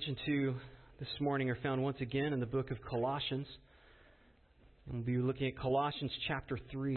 to this morning are found once again in the book of Colossians. And we'll be looking at Colossians chapter 3.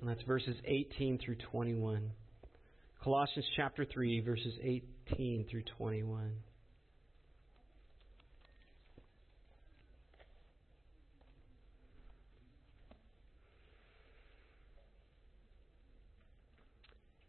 And that's verses 18 through 21. Colossians chapter 3, verses 18 through 21.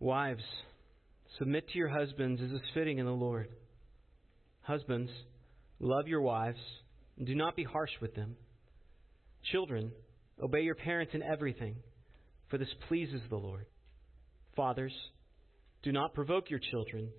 Wives, submit to your husbands as is fitting in the Lord. Husbands, love your wives, and do not be harsh with them. Children, obey your parents in everything, for this pleases the Lord. Fathers, do not provoke your children,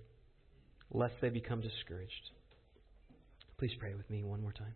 lest they become discouraged. Please pray with me one more time.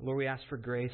Lord, we ask for grace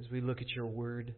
as we look at your word.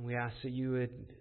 And we ask that you would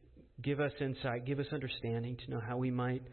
give us insight, give us understanding to know how we might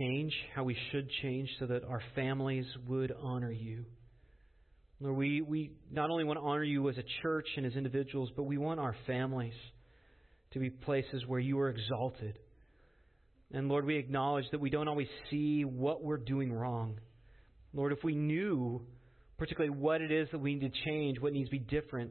change, how we should change, so that our families would honor you. Lord, we, we not only want to honor you as a church and as individuals, but we want our families to be places where you are exalted. And Lord, we acknowledge that we don't always see what we're doing wrong. Lord, if we knew particularly what it is that we need to change, what needs to be different,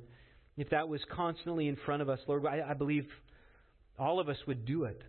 if that was constantly in front of us, Lord, I, I believe all of us would do it.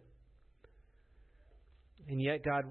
And yet, God,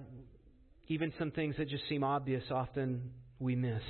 even some things that just seem obvious, often we miss.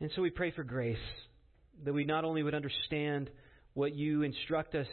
And so we pray for grace, that we not only would understand what you instruct us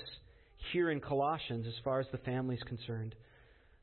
here in Colossians as far as the family is concerned,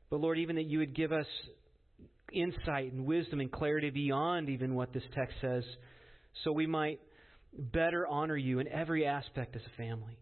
but Lord, even that you would give us insight and wisdom and clarity beyond even what this text says, so we might better honor you in every aspect as a family.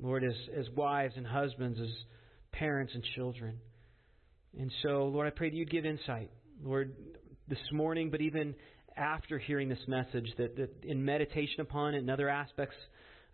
Lord, as, as wives and husbands, as parents and children. And so, Lord, I pray that you'd give insight, Lord, this morning, but even after hearing this message, that, that in meditation upon it and other aspects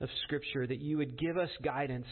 of Scripture, that you would give us guidance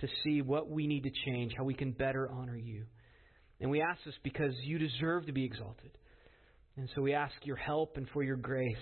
to see what we need to change, how we can better honor you. And we ask this because you deserve to be exalted. And so we ask your help and for your grace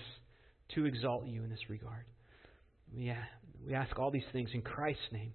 to exalt you in this regard. We, we ask all these things in Christ's name.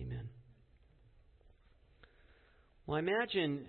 Amen. Well, I imagine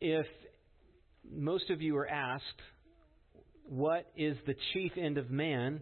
if most of you are asked, what is the chief end of man?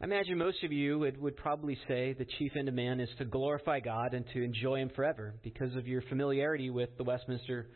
I imagine most of you would, would probably say the chief end of man is to glorify God and to enjoy Him forever because of your familiarity with the Westminster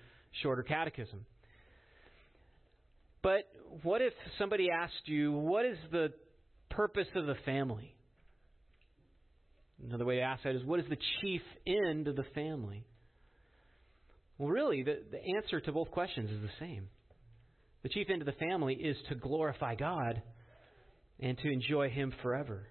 Shorter Catechism. But what if somebody asked you, what is the purpose of the family? Another way to ask that is, what is the chief end of the family? Well, really, the, the answer to both questions is the same. The chief end of the family is to glorify God and to enjoy Him forever.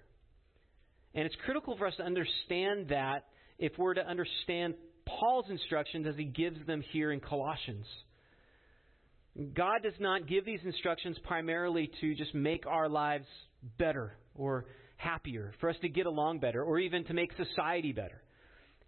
And it's critical for us to understand that if we're to understand Paul's instructions as he gives them here in Colossians. God does not give these instructions primarily to just make our lives better or happier, for us to get along better, or even to make society better.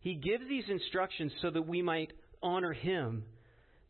He gives these instructions so that we might honor Him.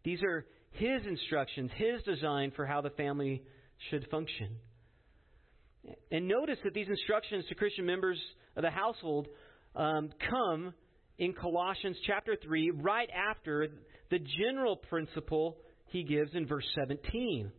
These are His instructions, His design for how the family should function. And notice that these instructions to Christian members of the household um, come in Colossians chapter 3, right after the general principle he gives in verse 17.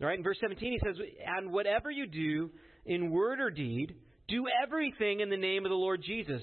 All right, in verse 17 he says, And whatever you do in word or deed, do everything in the name of the Lord Jesus,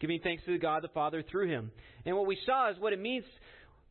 giving thanks to God the Father through him. And what we saw is what it means,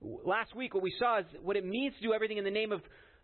last week, what we saw is what it means to do everything in the name of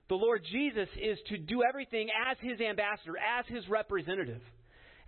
the Lord Jesus is to do everything as his ambassador, as his representative.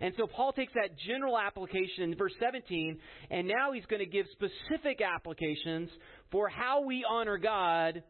And so Paul takes that general application in verse 17, and now he's going to give specific applications for how we honor God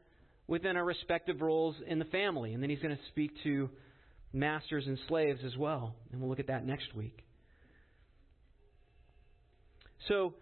within our respective roles in the family. And then he's going to speak to masters and slaves as well. And we'll look at that next week. So,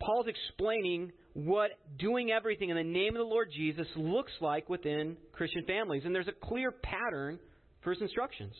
Paul's explaining what doing everything in the name of the Lord Jesus looks like within Christian families. And there's a clear pattern for his instructions.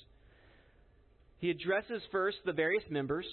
He addresses first the various members,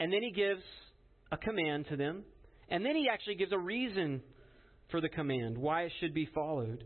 and then he gives a command to them, and then he actually gives a reason for the command, why it should be followed.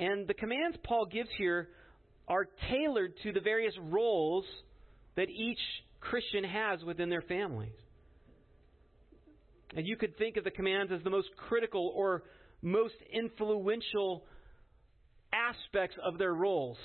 And the commands Paul gives here are tailored to the various roles that each Christian has within their families. And you could think of the commands as the most critical or most influential aspects of their roles.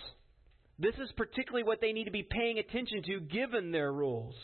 This is particularly what they need to be paying attention to given their rules.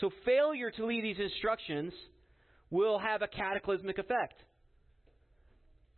So, failure to lead these instructions will have a cataclysmic effect.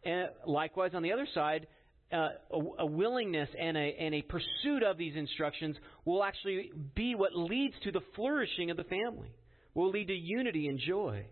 And likewise, on the other side, uh, a, a, willingness and a, and a pursuit of these instructions will actually be what leads to the flourishing of the family, will lead to unity and joy.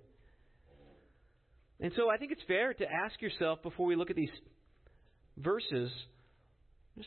And so I think it's fair to ask yourself before we look at these verses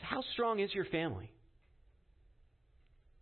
how strong is your family?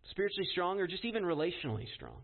Spiritually strong or just even relationally strong?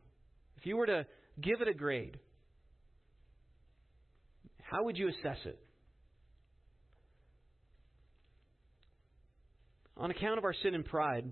If you were to give it a grade, how would you assess it? On account of our sin and pride,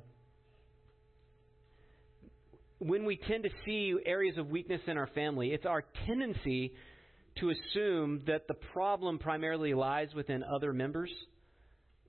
when we tend to see areas of weakness in our family, it's our tendency to assume that the problem primarily lies within other members.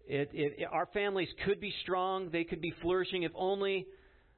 It, it, our families could be strong, they could be flourishing if only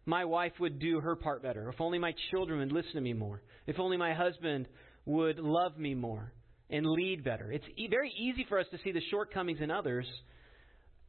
my wife would do her part better, if only my children would listen to me more, if only my husband would love me more and lead better. It's e- very easy for us to see the shortcomings in others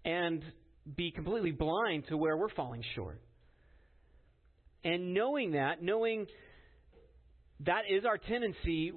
and be completely blind to where we're falling short. And knowing that, knowing that is our tendency.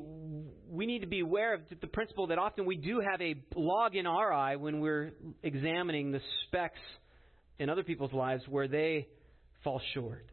We need to be aware of the principle that often we do have a log in our eye when we're examining the specks in other people's lives where they fall short.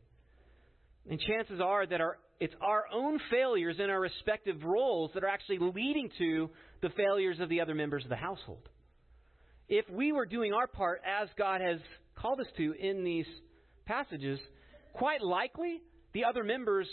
And chances are that our, it's our own failures in our respective roles that are actually leading to the failures of the other members of the household. If we were doing our part as God has called us to in these passages, quite likely the other members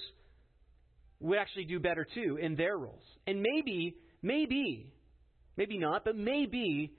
would actually do better too in their roles. And maybe, maybe, maybe not, but maybe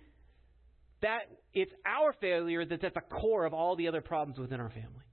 that it's our failure that's at the core of all the other problems within our family.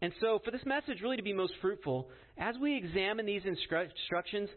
And so, for this message really to be most fruitful, as we examine these instructions,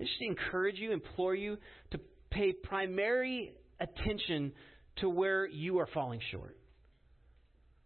I just encourage you, implore you to pay primary attention to where you are falling short.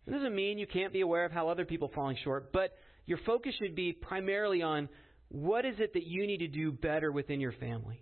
It doesn't mean you can't be aware of how other people are falling short, but your focus should be primarily on what is it that you need to do better within your family.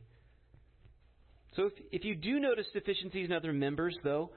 So if, if you do notice deficiencies in other members, though,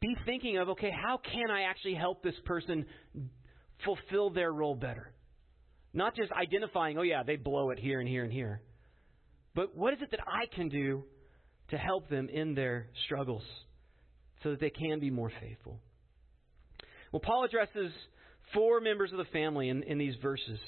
be thinking of, okay, how can I actually help this person fulfill their role better? Not just identifying, oh, yeah, they blow it here and here and here. But what is it that I can do to help them in their struggles so that they can be more faithful? Well, Paul addresses four members of the family in, in these verses,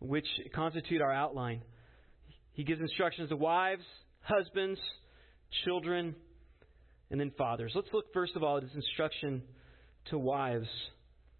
which constitute our outline. He gives instructions to wives, husbands, children, and then fathers. Let's look first of all at his instruction to wives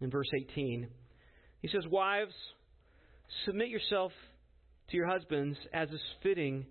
in verse 18. He says, Wives, submit yourself to your husbands as is fitting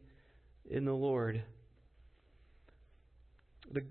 in the Lord. The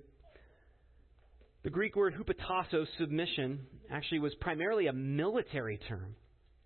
the Greek word hupotasso, submission, actually was primarily a military term,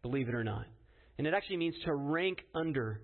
believe it or not. And it actually means to rank under.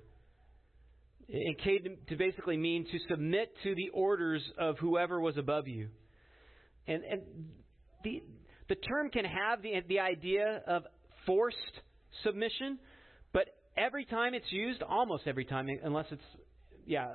It came to basically mean to submit to the orders of whoever was above you. And, and the, the term can have the, the idea of forced submission, but every time it's used, almost every time, unless it's, yeah,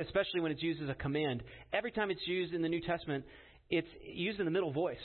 especially when it's used as a command, every time it's used in the New Testament, it's used in the middle voice,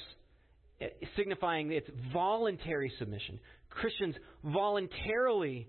eh, signifying it's voluntary submission. Christians voluntarily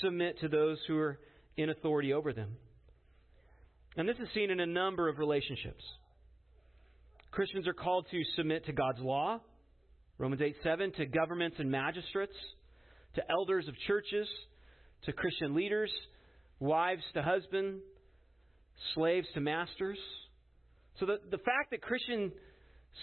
submit to those who are in authority over them. And this is seen in a number of relationships. Christians are called to submit to God's law, Romans 8 7, to governments and magistrates, to elders of churches, to Christian leaders, wives to husband, slaves to masters. So the, the fact that Christian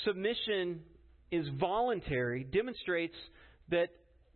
submission is voluntary demonstrates that,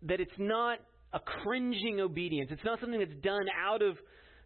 that it's not a cringing obedience. It's not something that's done out of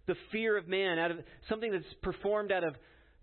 the fear of man, out of something that's performed out of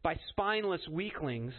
by spineless weaklings,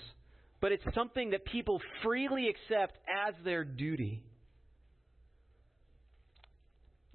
but it's something that people freely accept as their duty.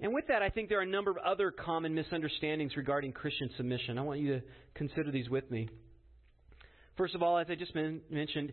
And with that, I think there are a number of other common misunderstandings regarding Christian submission. I want you to consider these with me. First of all, as I just men- mentioned,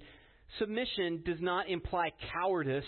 submission does not imply cowardice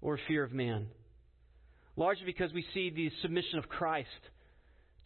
or fear of man. Largely because we see the submission of Christ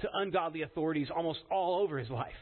to ungodly authorities almost all over his life.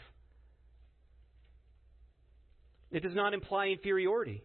It does not imply inferiority.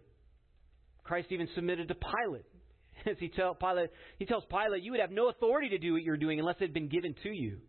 Christ even submitted to Pilate. As he tell Pilate, he tells Pilate, "You would have no authority to do what you're doing unless it had been given to you."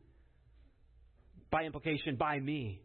By implication, by me.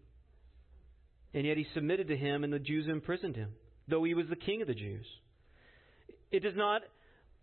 And yet he submitted to him, and the Jews imprisoned him, though he was the king of the Jews. It does not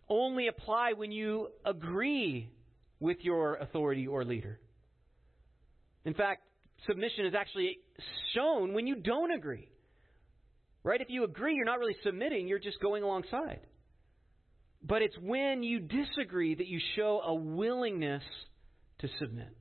only apply when you agree with your authority or leader. In fact, submission is actually shown when you don't agree. Right? If you agree, you're not really submitting, you're just going alongside. But it's when you disagree that you show a willingness to submit.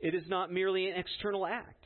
It is not merely an external act,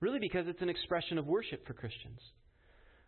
really, because it's an expression of worship for Christians.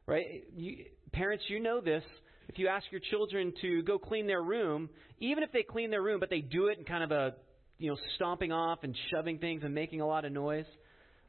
Right? You, parents, you know this. If you ask your children to go clean their room, even if they clean their room, but they do it in kind of a, you know, stomping off and shoving things and making a lot of noise,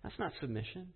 that's not submission.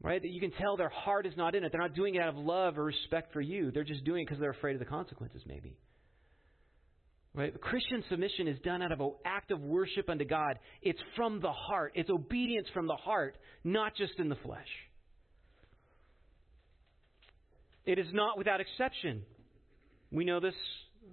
Right? You can tell their heart is not in it. They're not doing it out of love or respect for you. They're just doing it because they're afraid of the consequences, maybe. Right? Christian submission is done out of an act of worship unto God. It's from the heart. It's obedience from the heart, not just in the flesh. It is not without exception. We know this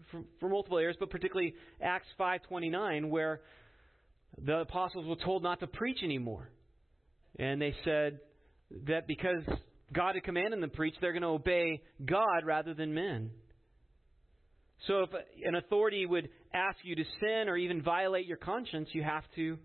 from, from multiple areas, but particularly Acts 5:29, where the apostles were told not to preach anymore. And they said that because God had commanded them to preach, they're going to obey God rather than men. So if an authority would ask you to sin or even violate your conscience, you have to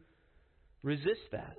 resist that.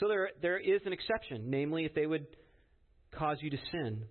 So there, there is an exception, namely if they would cause you to sin.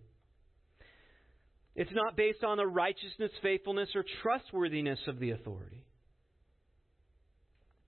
It's not based on the righteousness, faithfulness, or trustworthiness of the authority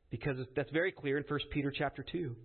because that's very clear in 1 Peter chapter 2.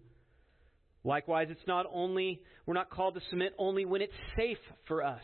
Likewise, it's not only we're not called to submit only when it's safe for us.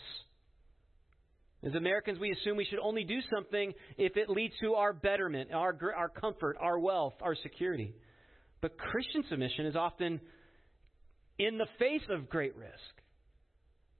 As Americans, we assume we should only do something if it leads to our betterment, our our comfort, our wealth, our security. But Christian submission is often in the face of great risk.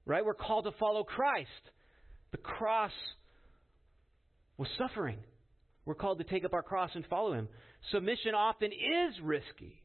Right? We're called to follow Christ. The cross was suffering. We're called to take up our cross and follow him submission often is risky.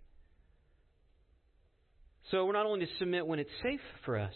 So we're not only to submit when it's safe for us,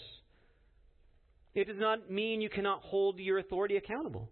it does not mean you cannot hold your authority accountable.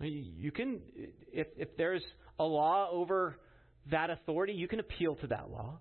You can, if, if there's a law over that authority, you can appeal to that law.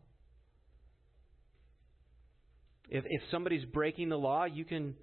If, if somebody's breaking the law, you can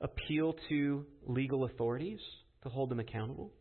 appeal to legal authorities to hold them accountable.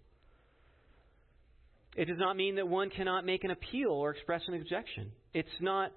It does not mean that one cannot make an appeal or express an objection. It's not,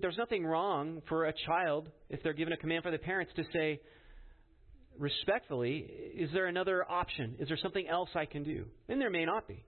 there's nothing wrong for a child, if they're given a command by the parents, to say, respectfully, is there another option? Is there something else I can do? And there may not be.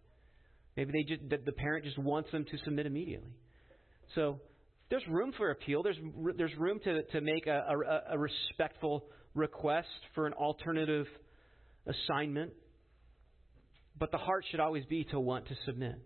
Maybe they just, the parent just wants them to submit immediately. So there's room for appeal. There's, there's room to, to make a, a, a respectful request for an alternative assignment. But the heart should always be to want to submit.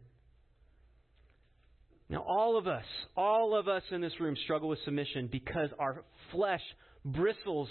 Now, all of us, all of us in this room struggle with submission because our flesh bristles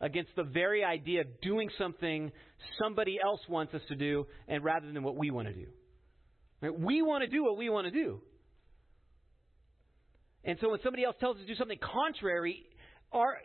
against the very idea of doing something somebody else wants us to do and rather than what we want to do. Right? We want to do what we want to do. And so when somebody else tells us to do something contrary, our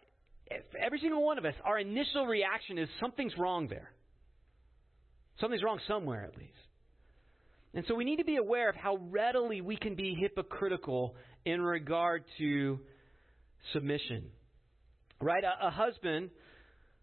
every single one of us, our initial reaction is something's wrong there. Something's wrong somewhere, at least. And so we need to be aware of how readily we can be hypocritical in regard to submission. Right? A, a husband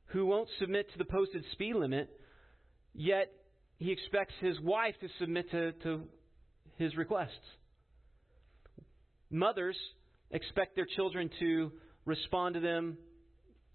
who won't submit to the posted speed limit, yet he expects his wife to submit to, to his requests. Mothers expect their children to respond to them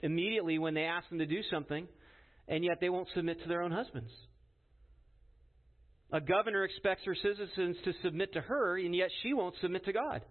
immediately when they ask them to do something, and yet they won't submit to their own husbands. A governor expects her citizens to submit to her, and yet she won't submit to God.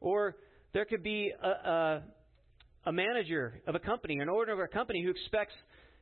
Or there could be a, a, a manager of a company, an owner of a company who expects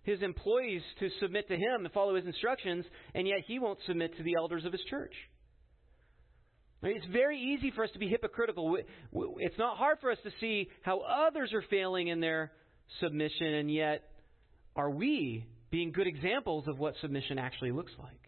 his employees to submit to him and follow his instructions, and yet he won't submit to the elders of his church. It's very easy for us to be hypocritical. It's not hard for us to see how others are failing in their submission, and yet are we being good examples of what submission actually looks like?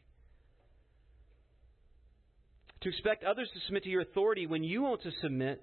To expect others to submit to your authority when you want to submit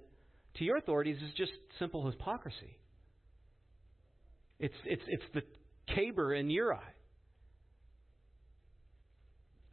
to your authorities is just simple hypocrisy. It's, it's, it's the caber in your eye.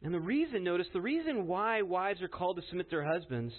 And the reason, notice, the reason why wives are called to submit their husbands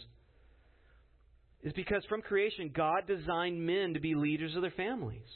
is because from creation, God designed men to be leaders of their families.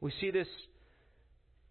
We see this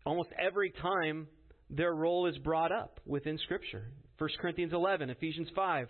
almost every time their role is brought up within Scripture. 1 Corinthians 11, Ephesians 5,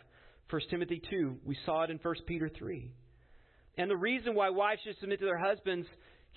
1 Timothy 2. We saw it in 1 Peter 3. And the reason why wives should submit to their husbands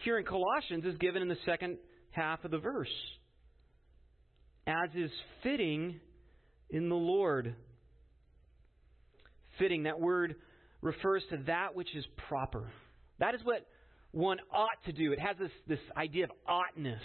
here in Colossians is given in the second half of the verse. As is fitting in the Lord. Fitting, that word refers to that which is proper. That is what one ought to do. It has this, this idea of oughtness.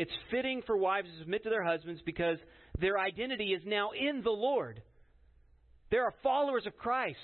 It's fitting for wives to submit to their husbands because their identity is now in the Lord. They are followers of Christ.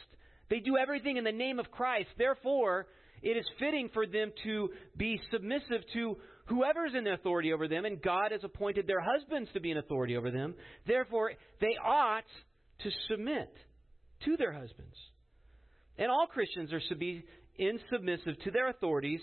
They do everything in the name of Christ. Therefore, it is fitting for them to be submissive to whoever is in authority over them, and God has appointed their husbands to be in authority over them. Therefore, they ought to submit to their husbands. And all Christians are to be in submissive to their authorities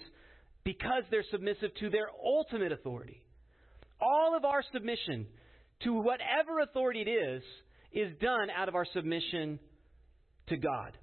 because they're submissive to their ultimate authority. All of our submission to whatever authority it is is done out of our submission to God.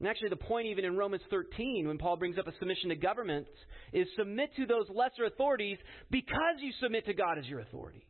And actually, the point even in Romans 13, when Paul brings up a submission to governments, is submit to those lesser authorities because you submit to God as your authority.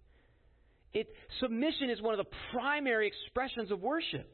It, submission is one of the primary expressions of worship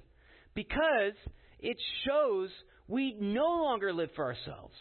because it shows we no longer live for ourselves,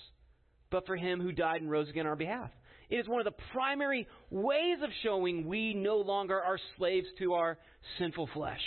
but for Him who died and rose again on our behalf. It is one of the primary ways of showing we no longer are slaves to our sinful flesh.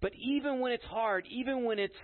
But even when it's hard, even when it's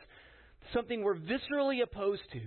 something we're viscerally opposed to,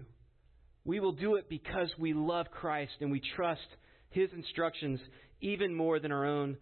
we will do it because we love Christ and we trust His instructions even more than our own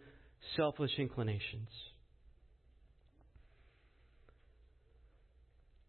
selfish inclinations.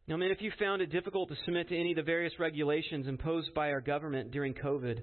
Now, man, if you found it difficult to submit to any of the various regulations imposed by our government during COVID,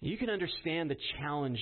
you can understand the challenge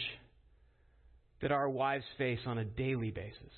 that our wives face on a daily basis.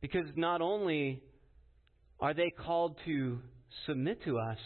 Because not only are they called to submit to us?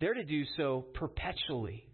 They're to do so perpetually,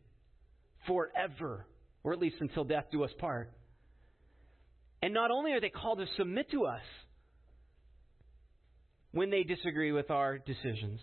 forever, or at least until death do us part. And not only are they called to submit to us when they disagree with our decisions,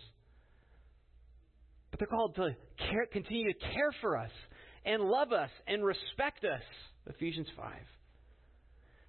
they're called to care, continue to care for us and love us and respect us. Ephesians 5.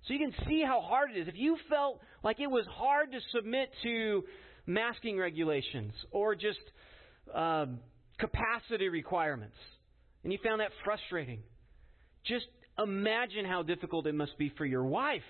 So you can see how hard it is. If you felt like it was hard to submit to masking regulations or just um, capacity requirements, and you found that frustrating, just imagine how difficult it must be for your wife,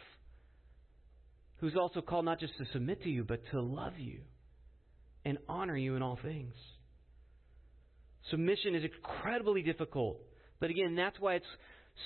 who's also called not just to submit to you, but to love you and honor you in all things. Submission is incredibly difficult. But again, that's why it's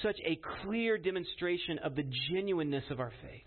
such a clear demonstration of the genuineness of our faith.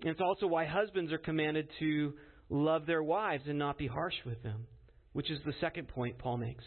And it's also why husbands are commanded to love their wives and not be harsh with them, which is the second point Paul makes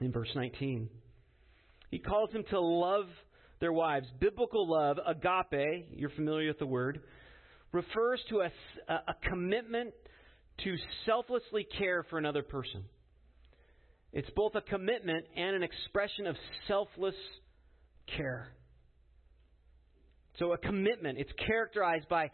in verse 19. He calls them to love their wives. Biblical love, agape, you're familiar with the word, refers to a, a commitment to selflessly care for another person. It's both a commitment and an expression of selfless care. So, a commitment, it's characterized by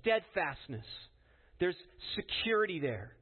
steadfastness. There's security there.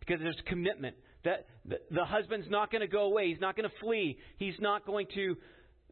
Because there's commitment. That the, husband's not going to go away. He's not going to flee. He's not going to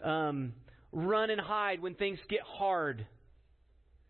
um, run and hide when things get hard.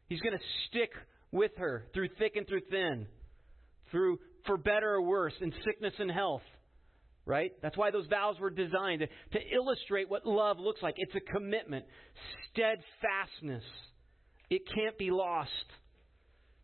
He's going to stick with her through thick and through thin, through for better or worse, in sickness and health. Right? That's why those vows were designed to, to illustrate what love looks like. It's a commitment, steadfastness. It can't be lost.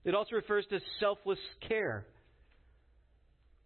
It also refers to selfless care.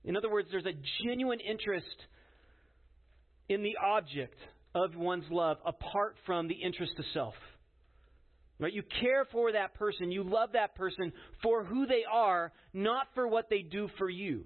In other words, there's a genuine interest in the object of one's love apart from the interest of self. Right? You care for that person, you love that person for who they are, not for what they do for you.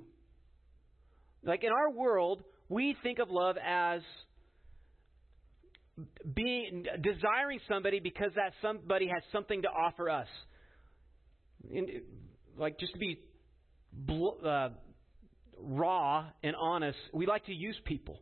Like in our world, we think of love as being desiring somebody because that somebody has something to offer us. In, like just to be bl- uh, raw and honest, we like to use people.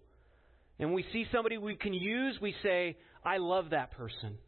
And when we see somebody we can use, we say, I love that person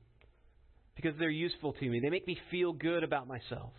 because they're useful to me. They make me feel good about myself.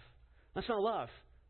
That's not love.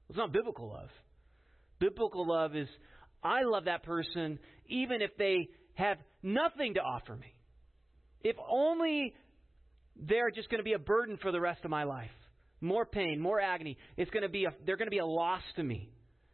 It's not biblical love. Biblical love is, I love that person even if they have nothing to offer me. If only they're just going to be a burden for the rest of my life. More pain, more agony. It's going to be a, they're going to be a loss to me.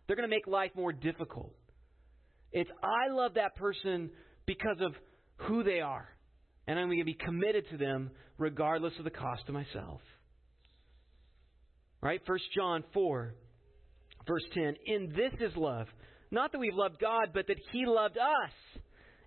They're going to make life more difficult. It's I love that person because of who they are. And I'm going to be committed to them regardless of the cost to myself. Right? 1 John 4, verse 10. In this is love. Not that we've loved God, but that He loved us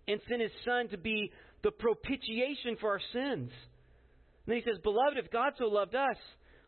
and sent His Son to be the propitiation for our sins. And then He says, Beloved, if God so loved us,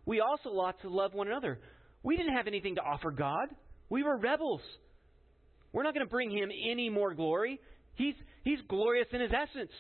we also ought to love one another. We didn't have anything to offer God. We were rebels. We're not going to bring him any more glory. He's, he's glorious in his essence.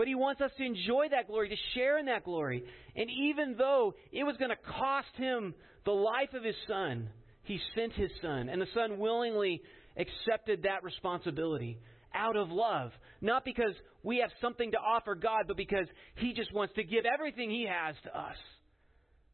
But he wants us to enjoy that glory, to share in that glory. And even though it was going to cost him the life of his son, he sent his son. And the son willingly accepted that responsibility out of love. Not because we have something to offer God, but because he just wants to give everything he has to us.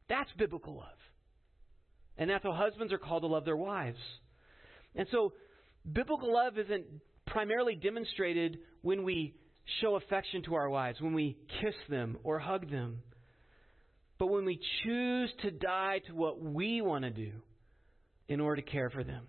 That's biblical love. And that's how husbands are called to love their wives. And so, biblical love isn't primarily demonstrated when we show affection to our wives, when we kiss them or hug them, but when we choose to die to what we want to do in order to care for them,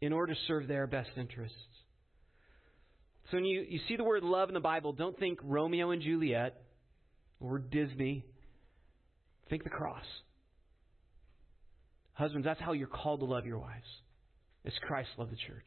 in order to serve their best interests. So when you, you see the word love in the Bible, don't think Romeo and Juliet or Disney. Think the cross. Husbands, that's how you're called to love your wives, as Christ loved the church.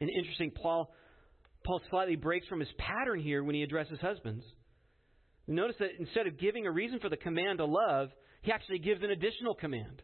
And interesting, Paul, Paul slightly breaks from his pattern here when he addresses husbands. Notice that instead of giving a reason for the command to love, he actually gives an additional command,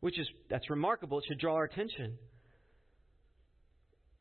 which is that's remarkable. It should draw our attention.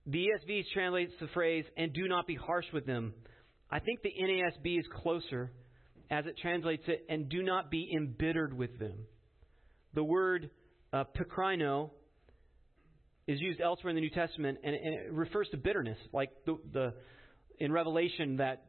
The ESV translates the phrase "and do not be harsh with them." I think the NASB is closer as it translates it, and do not be embittered with them. The word uh, pikraino is used elsewhere in the New Testament, and, and it refers to bitterness, like the, the in Revelation that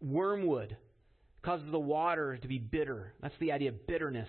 wormwood causes the water to be bitter. That's the idea of bitterness.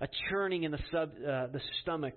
A churning in the sub, uh, the stomach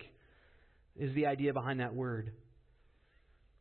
is the idea behind that word.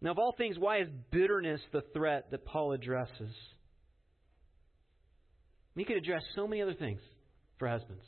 Now, of all things, why is bitterness the threat that Paul addresses? He could address so many other things for husbands.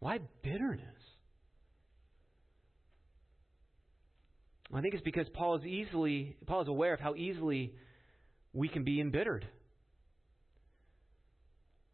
Why bitterness? I think it's because Paul is easily Paul is aware of how easily we can be embittered.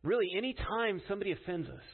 Really, any time somebody offends us,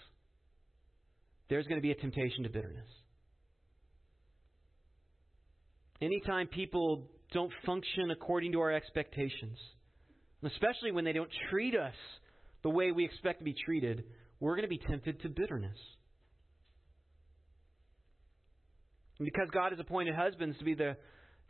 there's going to be a temptation to bitterness. Anytime people don't function according to our expectations, especially when they don't treat us the way we expect to be treated, we're going to be tempted to bitterness. And because God has appointed husbands to be the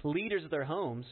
leaders of their homes,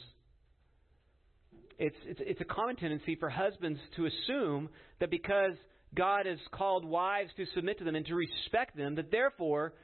it's, it's, it's a common tendency for husbands to assume that because God has called wives to submit to them and to respect them, that therefore,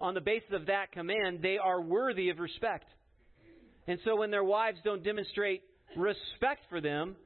on the basis of that command, they are worthy of respect. And so when their wives don't demonstrate respect for them,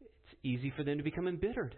it's easy for them to become embittered.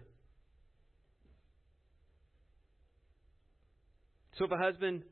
So if a husband,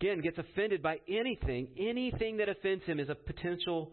again, gets offended by anything, anything that offends him is a potential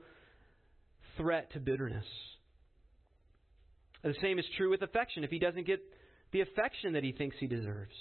threat to bitterness. The same is true with affection. If he doesn't get the affection that he thinks he deserves,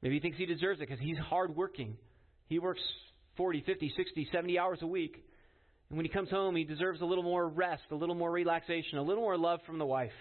maybe he thinks he deserves it because he's hardworking. He works 40, 50, 60, 70 hours a week. And when he comes home, he deserves a little more rest, a little more relaxation, a little more love from the wife.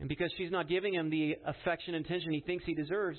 And because she's not giving him the affection and attention he thinks he deserves,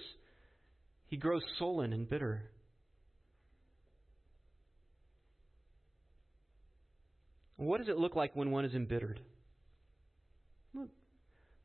he grows sullen and bitter. What does it look like when one is embittered?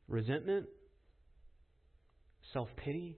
Resentment, self pity.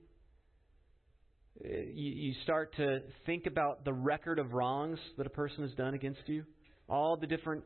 Uh, you, you start to think about the record of wrongs that a person has done against you, all the different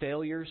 failures.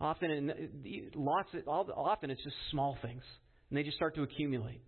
Often, in, lots of, often it's just small things, and they just start to accumulate.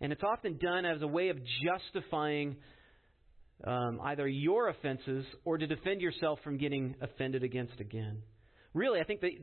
And it's often done as a way of justifying um, either your offenses or to defend yourself from getting offended against again. Really, I think the,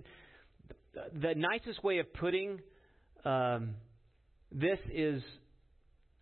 the nicest way of putting um, this is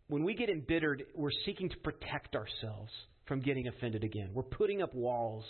when we get embittered, we're seeking to protect ourselves from getting offended again. We're putting up walls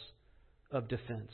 of defense.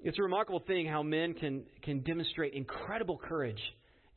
It's a remarkable thing how men can, can demonstrate incredible courage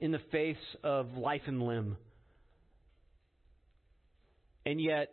in the face of life and limb. And yet,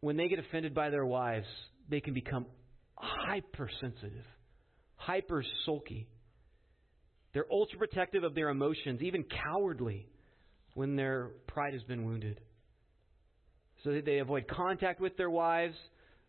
when they get offended by their wives, they can become hypersensitive, hyper sulky. They're ultra protective of their emotions, even cowardly when their pride has been wounded. So they avoid contact with their wives,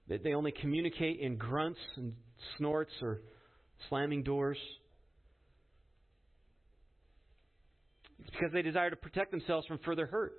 they only communicate in grunts and snorts or slamming doors. It's because they desire to protect themselves from further hurt.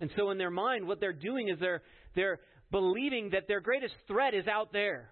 And so in their mind, what they're doing is they're, they're believing that their greatest threat is out there.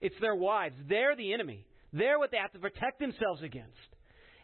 It's their wives. They're the enemy. They're what they have to protect themselves against.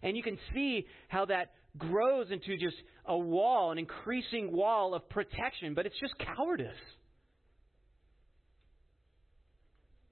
And you can see how that grows into just a wall, an increasing wall of protection, but it's just cowardice.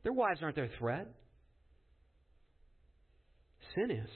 Their wives aren't their threat. Sin is.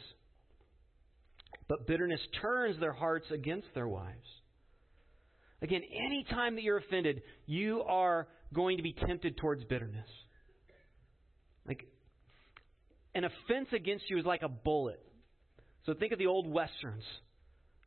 But bitterness turns their hearts against their wives. Again, any time that you're offended, you are going to be tempted towards bitterness. Like an offense against you is like a bullet. So think of the old westerns.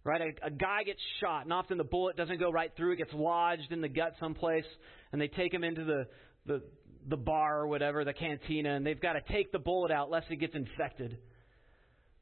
Right? A, a guy gets shot, and often the bullet doesn't go right through. It gets lodged in the gut someplace, and they take him into the, the, the bar or whatever, the cantina, and they've got to take the bullet out lest it gets infected.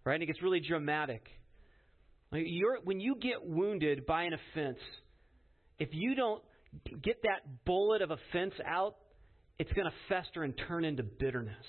Right? And it gets really dramatic. You're, when you get wounded by an offense, if you don't get that bullet of offense out, it's going to fester and turn into bitterness.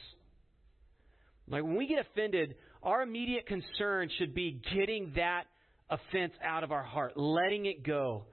Like when we get offended, our immediate concern should be getting that offense out of our heart, letting it go,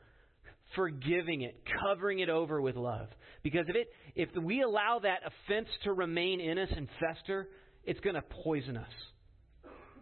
forgiving it, covering it over with love. Because if it if we allow that offense to remain in us and fester, it's going to poison us.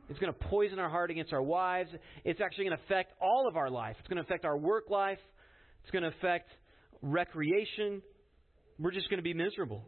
It's going to poison our heart against our wives. It's actually going to affect all of our life. It's going to affect our work life. It's going to affect recreation. We're just going to be miserable.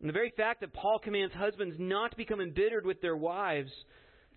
And the very fact that Paul commands husbands not to become embittered with their wives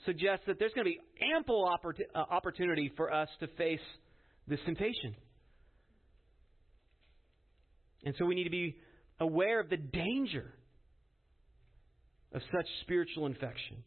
suggests that there's going to be ample uh, opportunity for us to face this temptation. And so we need to be aware of the danger of such spiritual infection.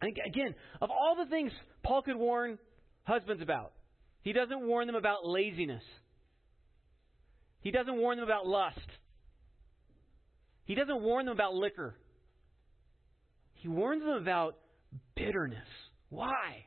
And again, of all the things Paul could warn husbands about, he doesn't warn them about laziness. He doesn't warn them about lust. He doesn't warn them about liquor. He warns them about bitterness. Why?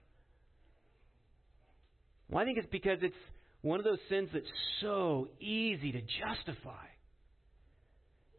Well, I think it's because it's one of those sins that's so easy to justify.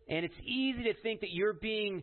And it's easy to think that you're being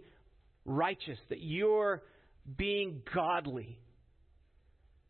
righteous, that you're being godly,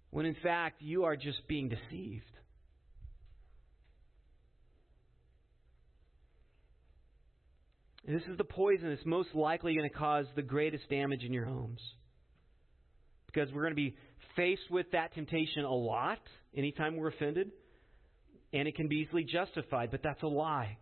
when in fact you are just being deceived. And this is the poison that's most likely going to cause the greatest damage in your homes. Because we're going to be faced with that temptation a lot anytime we're offended, and it can be easily justified, but that's a lie.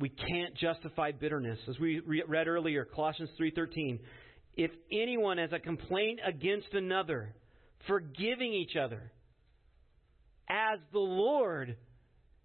We can't justify bitterness. As we read earlier, Colossians 3:13, if anyone has a complaint against another, forgiving each other, as the Lord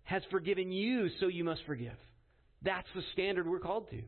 has forgiven you, so you must forgive. That's the standard we're called to.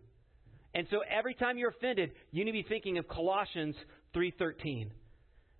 And so every time you're offended, you need to be thinking of Colossians 3:13.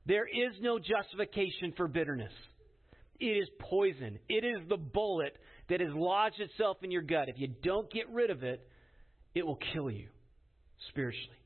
There is no justification for bitterness. It is poison. It is the bullet that has lodged itself in your gut. If you don't get rid of it, it will kill you spiritually.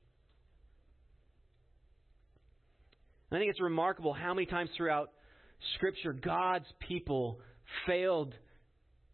I think it's remarkable how many times throughout Scripture God's people failed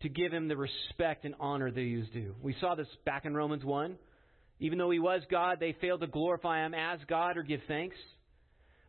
to give him the respect and honor that he was due. We saw this back in Romans 1. Even though he was God, they failed to glorify him as God or give thanks.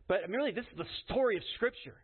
But really, this is the story of Scripture.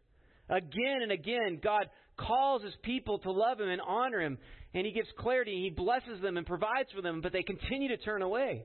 Again and again, God calls his people to love him and honor him, and he gives clarity, he blesses them and provides for them, but they continue to turn away.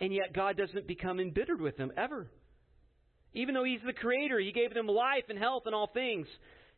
And yet, God doesn't become embittered with them ever. Even though he's the creator, he gave them life and health and all things.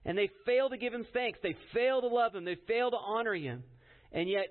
And they fail to give him thanks. They fail to love him. They fail to honor him. And yet,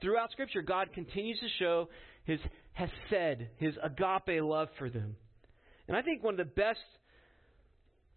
throughout Scripture, God continues to show his hesed, his agape love for them. And I think one of the best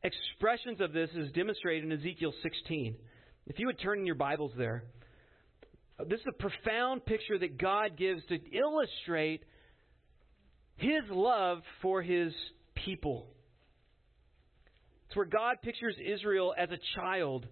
expressions of this is demonstrated in Ezekiel 16. If you would turn in your Bibles there, this is a profound picture that God gives to illustrate his love for his people. It's where God pictures Israel as a child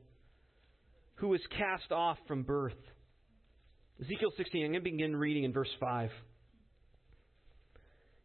who was cast off from birth. Ezekiel 16, I'm going to begin reading in verse 5.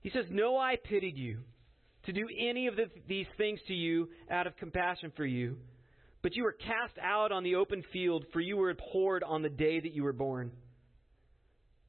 He says, No eye pitied you to do any of the, these things to you out of compassion for you, but you were cast out on the open field, for you were abhorred on the day that you were born.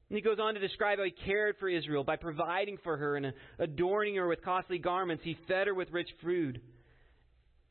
And he goes on to describe how he cared for Israel by providing for her and adorning her with costly garments. He fed her with rich food.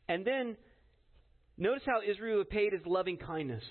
And then, notice how Israel repaid his loving kindness.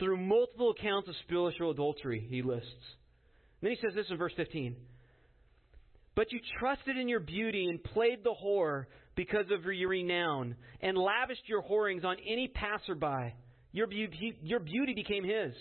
Through multiple accounts of spiritual adultery, he lists. And then he says this in verse 15. But you trusted in your beauty and played the whore because of your renown, and lavished your whorings on any passerby. Your, your beauty became his.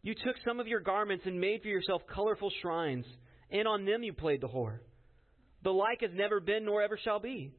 You took some of your garments and made for yourself colorful shrines, and on them you played the whore. The like has never been nor ever shall be.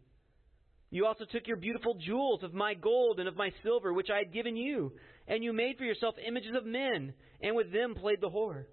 You also took your beautiful jewels of my gold and of my silver, which I had given you, and you made for yourself images of men, and with them played the whore.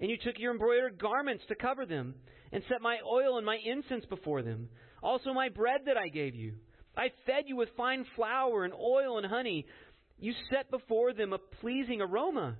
And you took your embroidered garments to cover them, and set my oil and my incense before them, also my bread that I gave you. I fed you with fine flour and oil and honey. You set before them a pleasing aroma.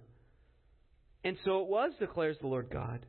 And so it was, declares the Lord God.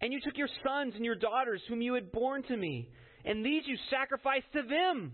And you took your sons and your daughters, whom you had borne to me, and these you sacrificed to them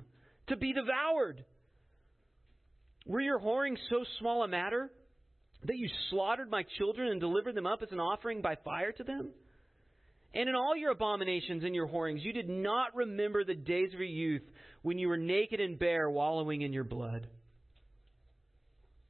to be devoured. Were your whoring so small a matter that you slaughtered my children and delivered them up as an offering by fire to them? And in all your abominations and your whorings, you did not remember the days of your youth when you were naked and bare, wallowing in your blood.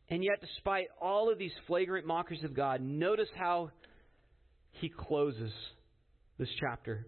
And yet, despite all of these flagrant mockeries of God, notice how he closes this chapter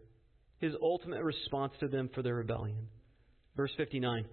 his ultimate response to them for their rebellion. Verse 59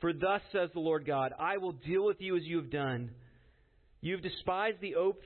For thus says the Lord God, I will deal with you as you have done. You have despised the oath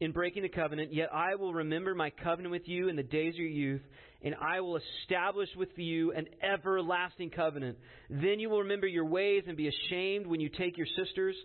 in breaking the covenant, yet I will remember my covenant with you in the days of your youth, and I will establish with you an everlasting covenant. Then you will remember your ways and be ashamed when you take your sisters,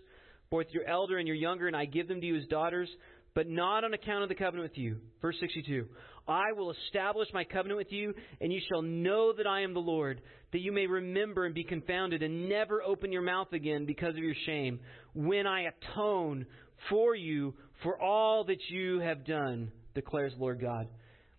both your elder and your younger, and I give them to you as daughters, but not on account of the covenant with you. Verse 62 I will establish my covenant with you, and you shall know that I am the Lord, that you may remember and be confounded, and never open your mouth again because of your shame, when I atone for you for all that you have done, declares the Lord God.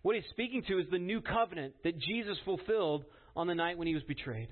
What he's speaking to is the new covenant that Jesus fulfilled on the night when he was betrayed.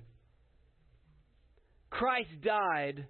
Christ died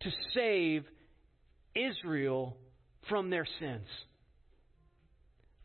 to save Israel from their sins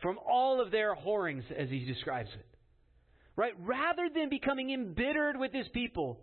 from all of their whorings, as he describes it. Right? Rather than becoming embittered with his people,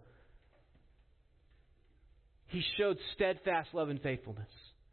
he showed steadfast love and faithfulness.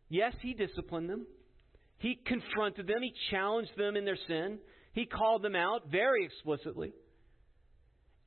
Yes, he disciplined them. He confronted them. He challenged them in their sin. He called them out very explicitly.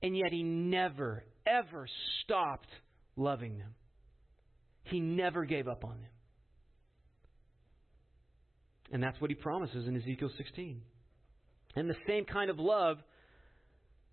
And yet he never, ever stopped loving them. He never gave up on them. And that's what he promises in Ezekiel 16. And the same kind of love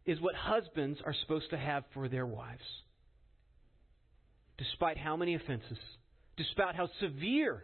is what husbands are supposed to have for their wives. Despite how many offenses, despite how severe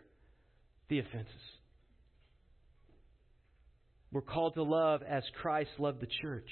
the offenses. We're called to love as Christ loved the church.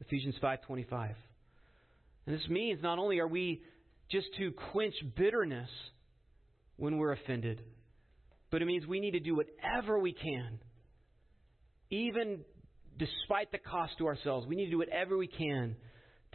Ephesians 5:25. And this means not only are we just to quench bitterness when we're offended, but it means we need to do whatever we can, even despite the cost to ourselves. We need to do whatever we can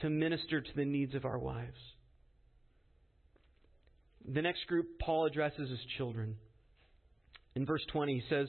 to minister to the needs of our wives. The next group Paul addresses is children. In verse 20, he says,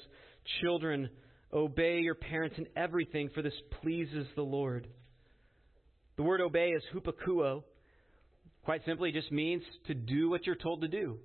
Children, obey your parents in everything, for this pleases the Lord. The word obey is hupakuo. Quite simply, it just means to do what you're told to do.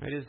Right? As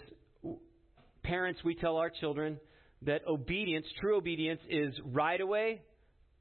parents, we tell our children that obedience, true obedience, is right away,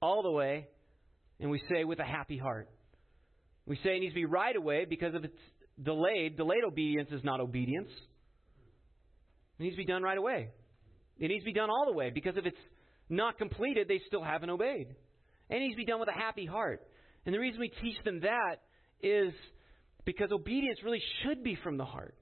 all the way, and we say with a happy heart. We say it needs to be right away because if it's delayed, delayed obedience is not obedience. It needs to be done right away. It needs to be done all the way because if it's not completed, they still haven't obeyed. It needs to be done with a happy heart. And the reason we teach them that is because obedience really should be from the heart.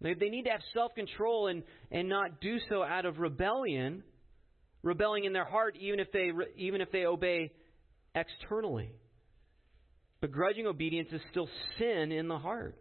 They, need to have self control and, and not do so out of rebellion, rebelling in their heart, even if they, even if they obey externally. Begrudging obedience is still sin in the heart.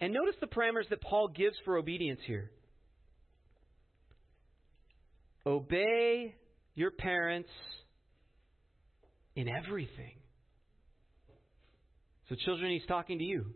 And notice the parameters that Paul gives for obedience here. Obey your parents in everything. So, children, he's talking to you.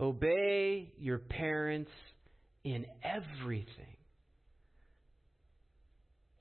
Obey your parents in everything.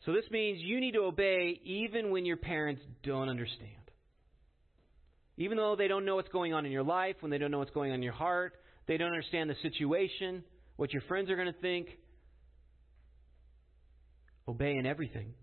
So, this means you need to obey even when your parents don't understand. Even though they don't know what's going on in your life, when they don't know what's going on in your heart, they don't understand the situation, what your friends are going to think. Obey in everything.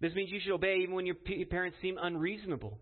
This means you should obey even when your parents seem unreasonable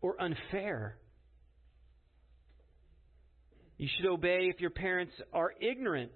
or unfair. You should obey if your parents are ignorant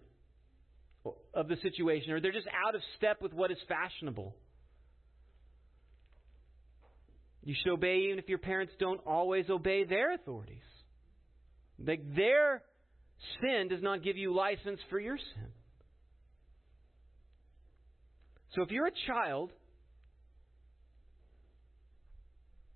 of the situation or they're just out of step with what is fashionable. You should obey even if your parents don't always obey their authorities. Like their sin does not give you license for your sin. So if you're a child,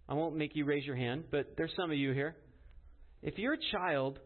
I won't make you raise your hand, but there's some of you here. If you're a child,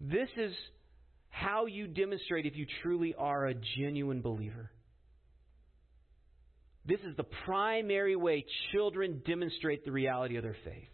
this is how you demonstrate if you truly are a genuine believer. This is the primary way children demonstrate the reality of their faith.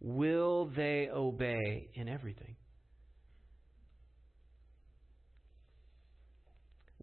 Will they obey in everything?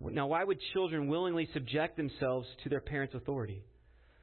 Now, why would children willingly subject themselves to their parents' authority?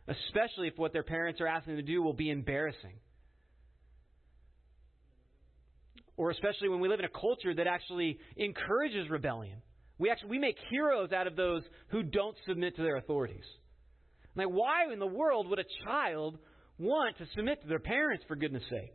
Especially if what their parents are asking them to do will be embarrassing. Or especially when we live in a culture that actually encourages rebellion. We actually we make heroes out of those who don't submit to their authorities. Like, why in the world would a child want to submit to their parents, for goodness sake?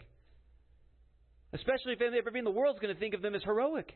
Especially if everybody in the world is going to think of them as heroic.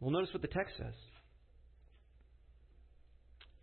Well, notice what the text says.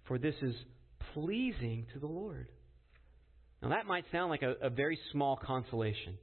For this is pleasing to the Lord. Now, that might sound like a, a very small consolation.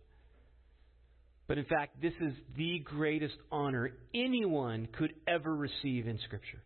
But in fact, this is the greatest honor anyone could ever receive in Scripture.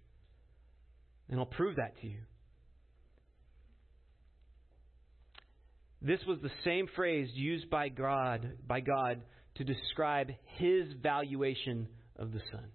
And I'll prove that to you. This was the same phrase used by God, by God to describe his valuation of the Son.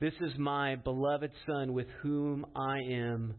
This is my beloved Son with whom I am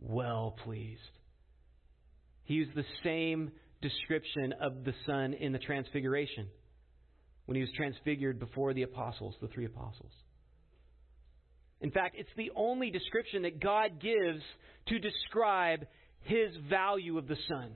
well pleased. He used the same description of the Son in the Transfiguration when he was transfigured before the apostles, the three apostles. In fact, it's the only description that God gives to describe his value of the Son.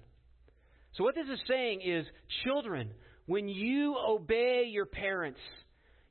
So, what this is saying is, children, when you obey your parents,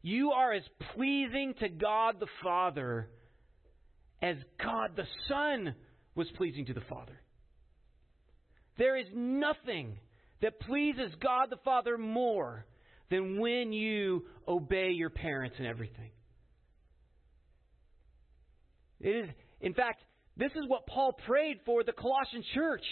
you are as pleasing to God the Father as God the Son was pleasing to the Father. There is nothing that pleases God the Father more than when you obey your parents in everything. It is, in fact, this is what Paul prayed for the Colossian church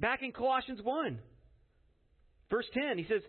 back in Colossians 1. Verse 10, he says,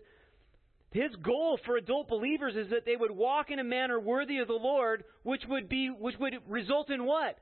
his goal for adult believers is that they would walk in a manner worthy of the Lord, which would be which would result in what?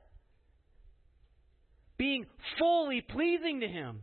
Being fully pleasing to Him.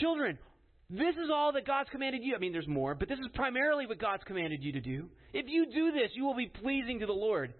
Children, This is all that God's commanded you. I mean, there's more, but this is primarily what God's commanded you to do. If you do this, you will be pleasing to the Lord.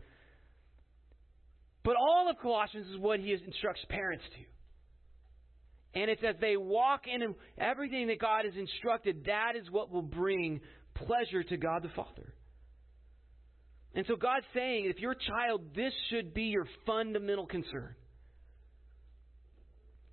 But all of Colossians is what he instructs parents to. And it's as they walk in everything that God has instructed, that is what will bring pleasure to God the Father. And so God's saying, if you're a child, this should be your fundamental concern.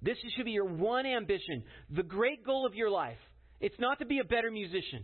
This should be your one ambition, the great goal of your life. It's not to be a better musician.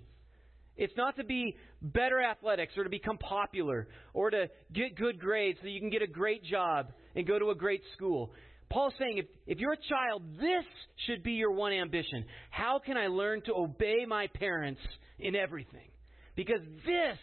It's not to be better athletics or to become popular or to get good grades so you can get a great job and go to a great school. Paul's saying if, if you're a child, this should be your one ambition. How can I learn to obey my parents in everything? Because this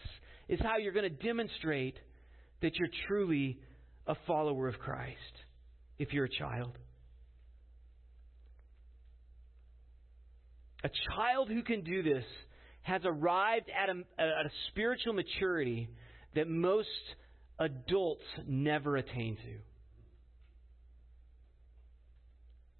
is how you're going to demonstrate that you're truly a follower of Christ if you're a child. A child who can do this has arrived at a, at a spiritual maturity that most adults never attain to.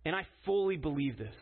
And I fully believe this.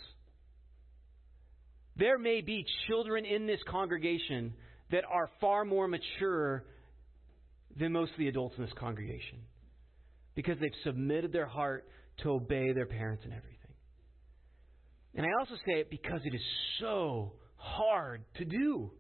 There may be children in this congregation that are far more mature than most of the adults in this congregation because they've submitted their heart to obey their parents and everything. And I also say it because it is so hard to do.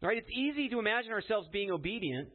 Right? It's easy to imagine ourselves being obedient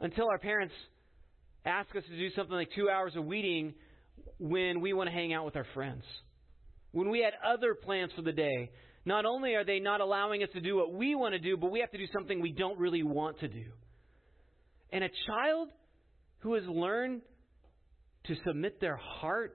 until our parents ask us to do something like two hours of weeding when we want to hang out with our friends. When we had other plans for the day, not only are they not allowing us to do what we want to do, but we have to do something we don't really want to do. And a child who has learned to submit their heart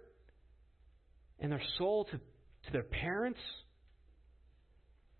and their soul to, to their parents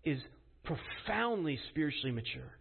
is profoundly spiritually mature.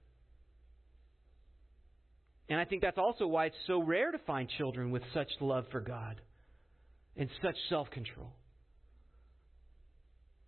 And I think that's also why it's so rare to find children with such love for God and such self control,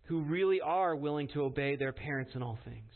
who really are willing to obey their parents in all things.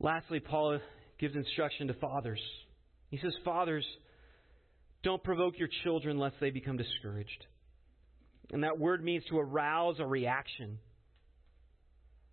Lastly, Paul gives instruction to fathers. He says, Fathers, don't provoke your children lest they become discouraged. And that word means to arouse a reaction.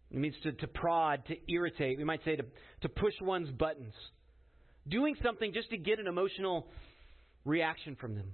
It means to, to prod, to irritate. We might say to, to push one's buttons. Doing something just to get an emotional reaction from them.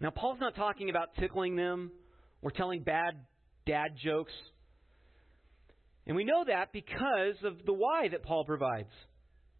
Now, Paul's not talking about tickling them or telling bad dad jokes. And we know that because of the why that Paul provides.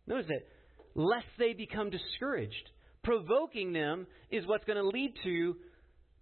Notice it, lest they become discouraged. Provoking them is what's going to lead to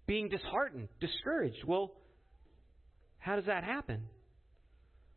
being disheartened, discouraged. Well, how does that happen?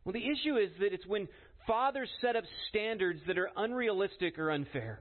Well, the issue is that it's when fathers set up standards that are unrealistic or unfair.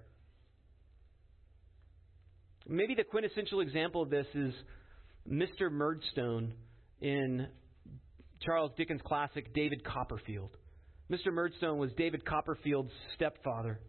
Maybe the quintessential example of this is Mr. Murdstone in Charles Dickens' classic David Copperfield. Mr. Murdstone was David Copperfield's stepfather.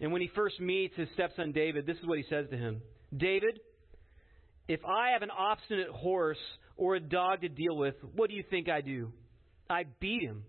And when he first meets his stepson David, this is what he says to him David, if I have an obstinate horse or a dog to deal with, what do you think I do? I beat him.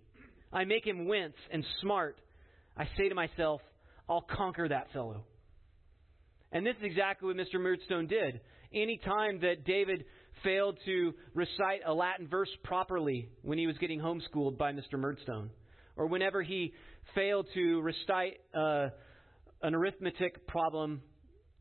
I make him wince and smart. I say to myself, I'll conquer that fellow. And this is exactly what Mr. Murdstone did. Any time that David failed to recite a Latin verse properly when he was getting homeschooled by Mr. Murdstone, or whenever he failed to recite uh, an arithmetic problem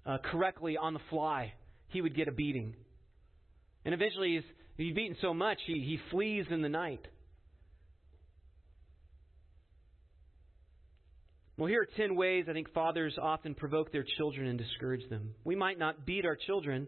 uh, correctly on the fly, he would get a beating. And eventually, he's, he's beaten so much, he, he flees in the night. Well, here are 10 ways I think fathers often provoke their children and discourage them. We might not beat our children,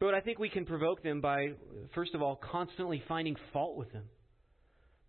but I think we can provoke them by, first of all, constantly finding fault with them,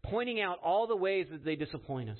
pointing out all the ways that they disappoint us.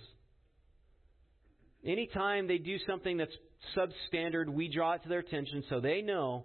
Anytime they do something that's substandard, we draw it to their attention so they know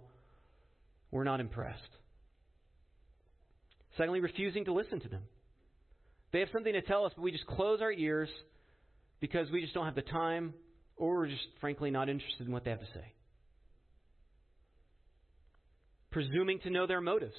we're not impressed. Secondly, refusing to listen to them. They have something to tell us, but we just close our ears because we just don't have the time or we're just frankly not interested in what they have to say. Presuming to know their motives.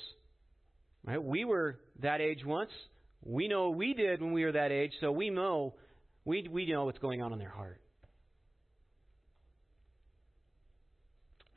Right? We were that age once. We know what we did when we were that age, so we know we, we know what's going on in their heart.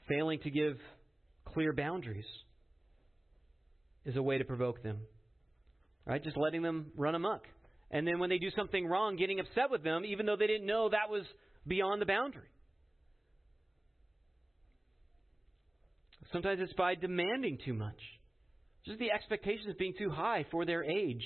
Failing to give clear boundaries is a way to provoke them. Right? Just letting them run amok. And then when they do something wrong, getting upset with them, even though they didn't know that was beyond the boundary. Sometimes it's by demanding too much. Just the expectations being too high for their age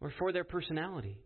or for their personality.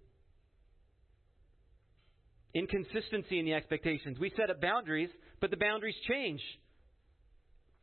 Inconsistency in the expectations. We set up boundaries, but the boundaries change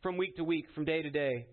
from week to week, from day to day,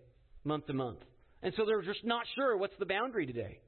month to month. And so they're just not sure what's the boundary today.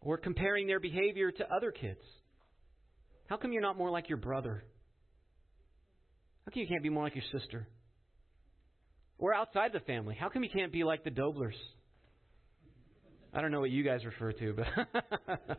Or comparing their behavior to other kids. How come you're not more like your brother? How come you can't be more like your sister? Or outside the family, how come you can't be like the Doblers? I don't know what you guys refer to, but.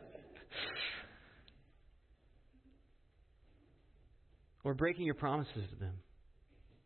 or breaking your promises to them.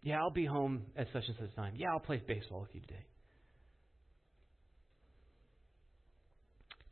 Yeah, I'll be home at such and such time. Yeah, I'll play baseball with you today.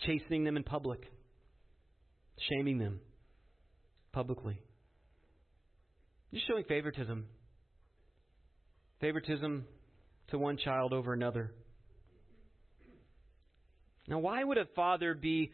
Chastening them in public, shaming them publicly. Just showing favoritism. Favoritism to one child over another. Now, why would a father be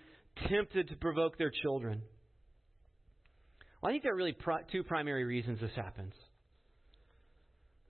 tempted to provoke their children? Well, I think there are really two primary reasons this happens.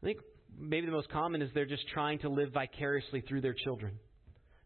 I think maybe the most common is they're just trying to live vicariously through their children.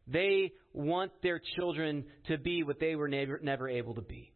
They want their children to be what they were never, never able to be.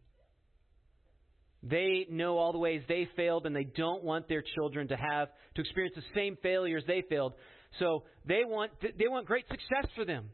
They know all the ways they failed, and they don't want their children to have to experience the same failures they failed. So they want they want great success for them.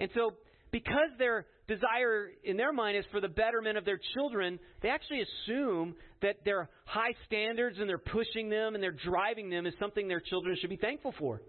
And so because their desire in their mind is for the betterment of their children, they actually assume that their high standards and they're pushing them and they're driving them is something their children should be thankful for.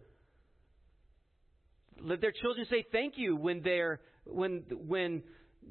Let their children say thank you when they're when when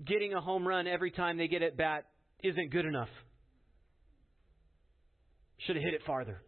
getting a home run every time they get at bat isn't good enough. Should have hit it farther.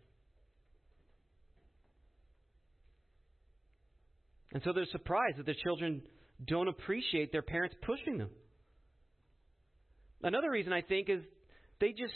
And so they're surprised that their children don't appreciate their parents pushing them. Another reason I think is they just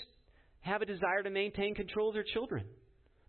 have a desire to maintain control of their children.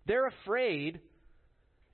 They're afraid,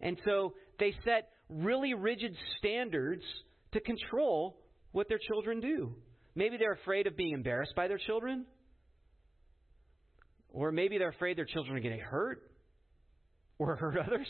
and so they set really rigid standards to control what their children do. Maybe they're afraid of being embarrassed by their children. Or maybe they're afraid their children are going to get hurt or hurt others.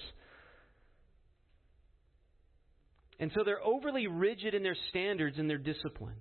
And so they're overly rigid in their standards and their discipline.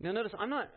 Now, notice, I'm not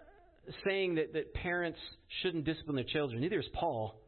saying that, that parents shouldn't discipline their children. Neither is Paul.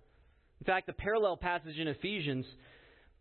In fact, the parallel passage in Ephesians,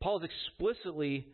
Paul is explicitly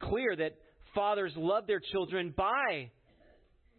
clear that fathers love their children by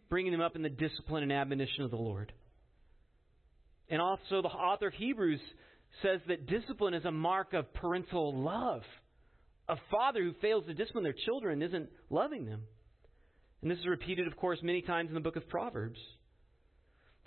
bringing them up in the discipline and admonition of the Lord. And also, the author of Hebrews says that discipline is a mark of parental love. A father who fails to discipline their children isn't loving them. And this is repeated, of course, many times in the book of Proverbs.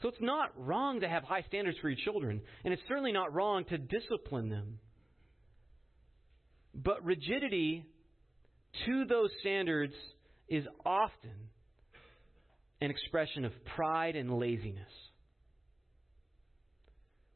So it's not wrong to have high standards for your children, and it's certainly not wrong to discipline them. But rigidity to those standards is often an expression of pride and laziness.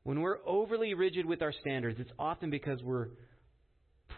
When we're overly rigid with our standards, it's often because we're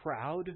proud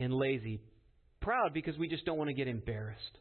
and lazy. Proud because we just don't want to get embarrassed.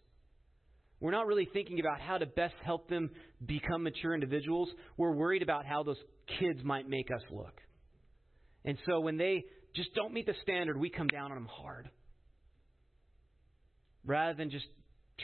We're not really thinking about how to best help them become mature individuals. We're worried about how those kids might make us look. And so when they just don't meet the standard, we come down on them hard. Rather than just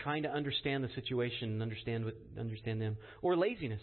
trying to understand the situation and understand what, understand them. Or laziness.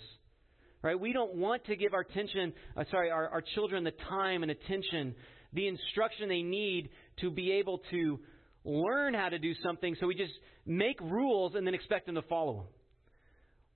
Right? We don't want to give our attention, uh, sorry, our, our children the time and attention, the instruction they need to be able to learn how to do something, so we just make rules and then expect them to follow them.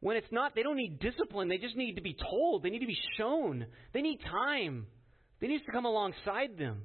When it's not, they don't need discipline. They just need to be told. They need to be shown. They need time. They need to come alongside them.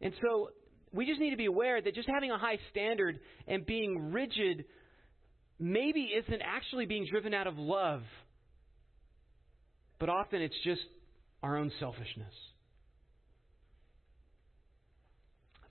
And so we just need to be aware that just having a high standard and being rigid maybe isn't actually being driven out of love, but often it's just our own selfishness.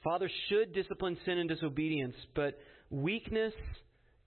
Fathers should discipline sin and disobedience, but weakness,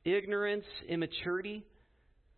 ignorance, immaturity,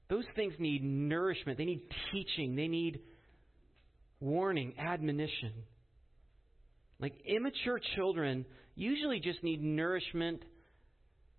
those things need nourishment. They need teaching. They need warning, admonition. Like immature children usually just need nourishment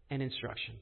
and instruction.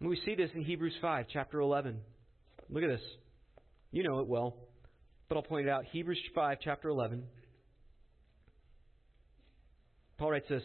we see this in Hebrews 5, chapter 11. Look at this. You know it well, but I'll point it out. Hebrews 5, chapter 11. Paul writes this,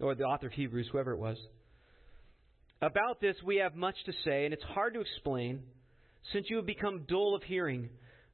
or the author of Hebrews, whoever it was. About this we have much to say, and it's hard to explain, since you have become dull of hearing.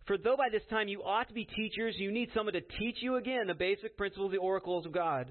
For though by this time you ought to be teachers, you need someone to teach you again the basic principles of the oracles of God.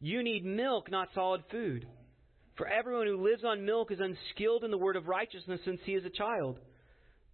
You need milk, not solid food. For everyone who lives on milk is unskilled in the word of righteousness since he is a child.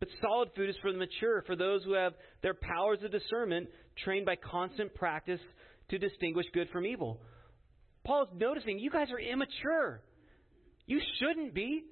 But solid food is for the mature, for those who have their powers of discernment trained by constant practice to distinguish good from evil. Paul's noticing you guys are immature. You shouldn't be.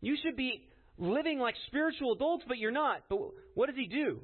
You should be living like spiritual adults, but you're not. But what does he do?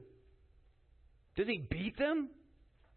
Does he beat them?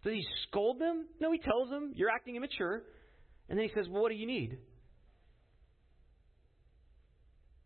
Does he scold them? No, he tells them, You're acting immature. And then he says, Well, what do you need?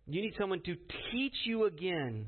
You need someone to teach you again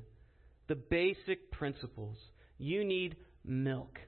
the basic principles. You need milk.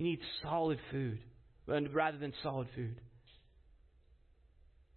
You need solid food rather than solid food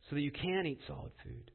so that you can eat solid food.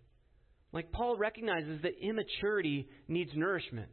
Like Paul recognizes that immaturity needs nourishment,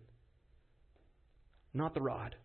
not the rod.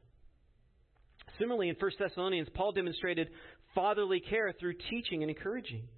Similarly, in 1 Thessalonians, Paul demonstrated fatherly care through teaching and encouraging.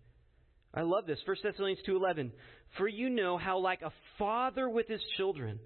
I love this. 1 Thessalonians 2:11. For you know how like a father with his children.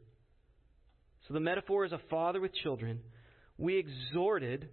So the metaphor is a father with children. We exhorted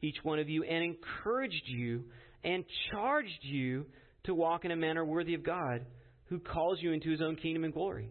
each one of you and encouraged you and charged you to walk in a manner worthy of God who calls you into his own kingdom and glory.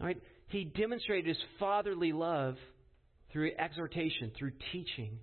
All right? He demonstrated his fatherly love through exhortation, through teaching,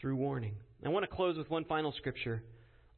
through warning. I want to close with one final scripture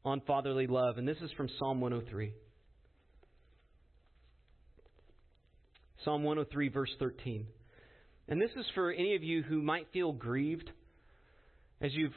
on fatherly love, and this is from Psalm 103. Psalm 103, verse 13. And this is for any of you who might feel grieved as you've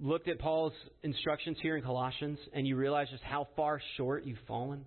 looked at Paul's instructions here in Colossians and you realize just how far short you've fallen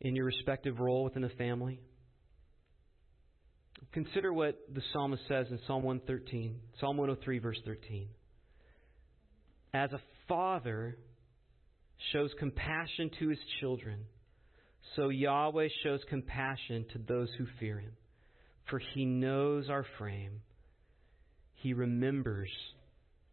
in your respective role within the family, consider what the psalmist says in Psalm 113, Psalm 103, verse 13. As a father shows compassion to his children, so Yahweh shows compassion to those who fear him. For he knows our frame he remembers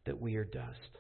that we are dust.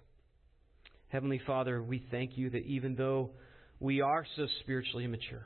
Heavenly Father, we thank you that even though we are so spiritually immature,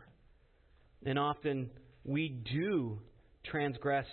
and often we do transgress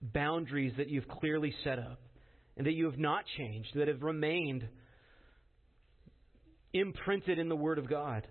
boundaries that you've clearly set up, and that you have not changed, that have remained imprinted in the Word of God.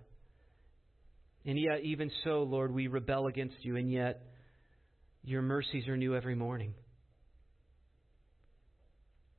And yet, even so, Lord, we rebel against you, and yet your mercies are new every morning.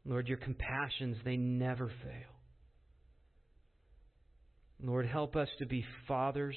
Lord, your compassions, they never fail. Lord, help us to be fathers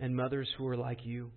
and mothers who are like you,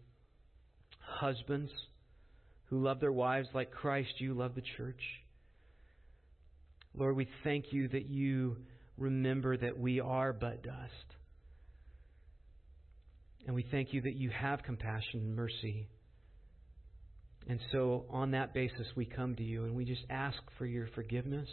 husbands who love their wives like Christ, you love the church. Lord, we thank you that you remember that we are but dust. And we thank you that you have compassion and mercy and so, on that basis, we come to you and we just ask for your forgiveness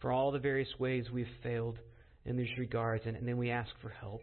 for all the various ways we've failed in these regards. And, and then we ask for help,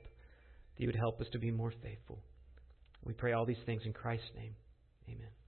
that you would help us to be more faithful. We pray all these things in Christ's name. Amen.